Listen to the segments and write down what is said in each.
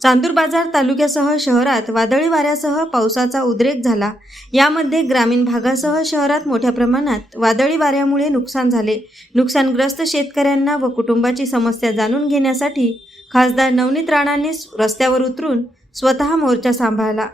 चांदूर बाजार तालुक्यासह शहरात वादळी वाऱ्यासह पावसाचा उद्रेक झाला. यामध्ये ग्रामीण भागासह शहरात मोठ्या प्रमाणात वादळी वाऱ्यामुळे नुकसान झाले. नुकसानग्रस्त शेतकऱ्यांना व कुटुंबाची समस्या जाणून घेण्यासाठी खासदार नवनीत राणांनी रस्त्यावर उतरून स्वतः मोर्चा सांभाळला.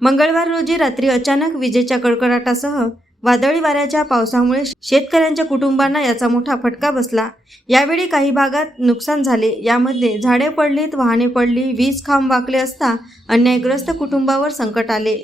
मंगळवार रोजी रात्री अचानक विजेच्या कडकडाटासह वादळी वाऱ्याच्या पावसामुळे शेतकऱ्यांच्या कुटुंबांना याचा मोठा फटका बसला. यावेळी काही भागात नुकसान झाले. यामध्ये झाडे पडलीत वाहने पडली वीज खांब वाकले असता अन्यायग्रस्त कुटुंबावर संकट आले.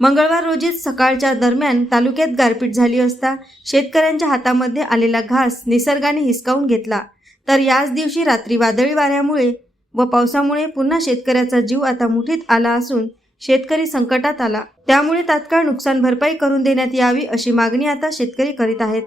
मंगळवार रोजीच सकाळच्या दरम्यान तालुक्यात गारपीट झाली असता शेतकऱ्यांच्या हातामध्ये आलेला घास निसर्गाने हिसकावून घेतला. तर याच दिवशी रात्री वादळी वाऱ्यामुळे व पावसामुळे पुन्हा शेतकऱ्याचा जीव आता मुठीत आला असून शेतकरी संकटात आला. त्यामुळे तात्काळ नुकसान भरपाई करून देण्यात यावी अशी मागणी आता शेतकरी करीत आहेत.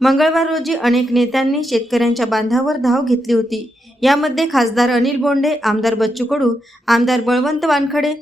मंगळवार रोजी अनेक नेत्यांनी शेतकऱ्यांच्या बांधावर धाव घेतली होती. यामध्ये खासदार अनिल बोंडे आमदार बच्चू कडू आमदार बळवंत वानखडे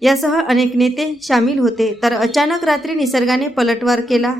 यासह अनेक नेते सामील होते. तर अचानक रात्री निसर्गाने पलटवार केला.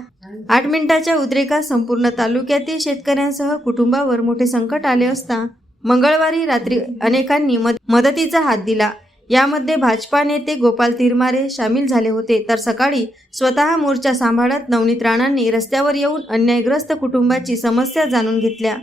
आठ मिनिटाच्या उद्रेकात संपूर्ण तालुक्यातील शेतकऱ्यांसह कुटुंबावर मोठे संकट आले असता मंगळवारी रात्री अनेकांनी मद- मदतीचा हात दिला. यामध्ये भाजपा नेते गोपाल तिरमारे सामील झाले होते. तर सकाळी स्वतः मोर्चा सांभाळत नवनीत राणांनी रस्त्यावर येऊन अन्यायग्रस्त कुटुंबाची समस्या जाणून घेतल्या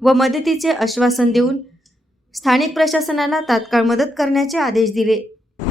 व मदतीचे आश्वासन देऊन स्थानिक प्रशासनाला तात्काळ मदत करण्याचे आदेश दिले.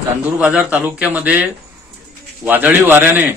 चांदूर बाजार तालुक्यामध्ये वादळी वाऱ्याने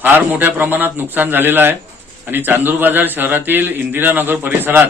फार मोठ्या प्रमाणात नुकसान झालेलं आहे आणि चांदूर बाजार शहरातील इंदिरानगर परिसरात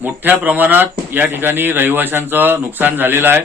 मोठ्या प्रमाणात या ठिकाणी रहिवाशांचं नुकसान झालेलं आहे.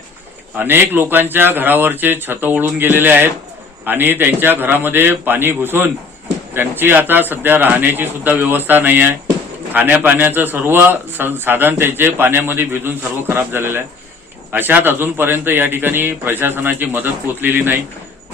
अनेक लोकांच्या घरावरचे छत उडून गेलेले आहेत आणि त्यांच्या घरामध्ये पाणी घुसून त्यांची आता सध्या राहण्याची सुद्धा व्यवस्था नाही आहे. खाण्यापाण्याचं सर्व स- साधन त्यांचे पाण्यामध्ये भिजून सर्व खराब झालेलं आहे. अशात अजूनपर्यंत या ठिकाणी प्रशासनाची मदत पोचलेली नाही.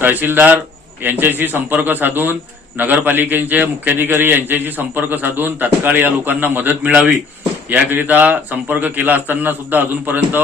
तहसीलदार यांच्याशी संपर्क साधून नगरपालिकेचे मुख्याधिकारी यांच्याशी संपर्क साधून तात्काळ या लोकांना मदत मिळावी. याकरिता संपर्क केला असताना सुद्धा अजूनपर्यंत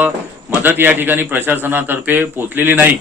मदत या ठिकाणी प्रशासनातर्फे पोचलेली नाही.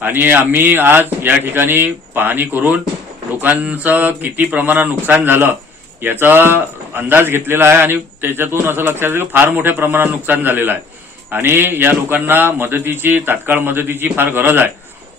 आणि आम्ही आज या ठिकाणी पाहणी करून लोकांचं किती प्रमाणात नुकसान झालं याचा अंदाज घेतलेला आहे आणि त्याच्यातून असं लक्षात येईल की फार मोठ्या प्रमाणात नुकसान झालेलं आहे. आणि या लोकांना मदतीची तात्काळ मदतीची फार गरज आहे.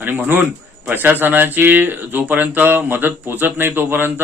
आणि म्हणून प्रशासनाची जोपर्यंत मदत पोचत नाही तोपर्यंत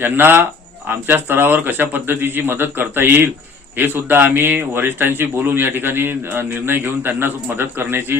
यांना आमच्या स्तरावर कशा पद्धतीची मदत करता येईल हे सुद्धा आम्ही वरिष्ठांशी बोलून या ठिकाणी निर्णय घेऊन त्यांना मदत करण्याची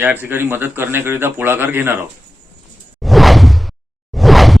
या ठिकाणी मदत करण्याकरिता पुढाकार घेणार आहोत.